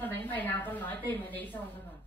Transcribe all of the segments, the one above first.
con đánh bài nào con nói tên bài đấy xong con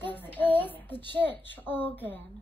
This is the church organ.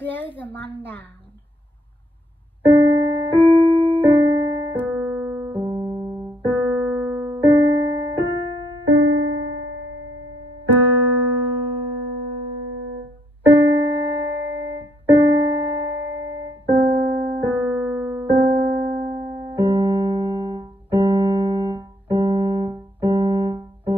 Blow the man down.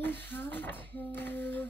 We're going to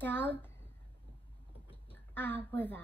down river.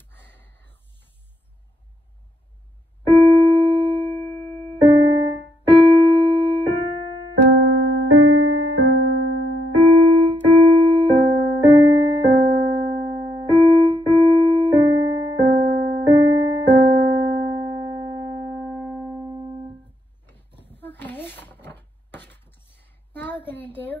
Going to do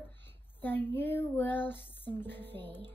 the New World Symphony.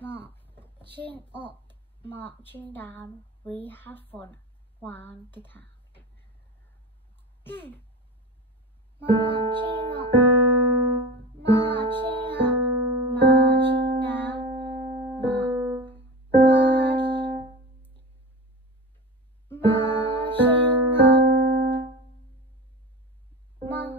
Marching up, marching down. We have fun round the town.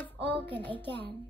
Have organ again.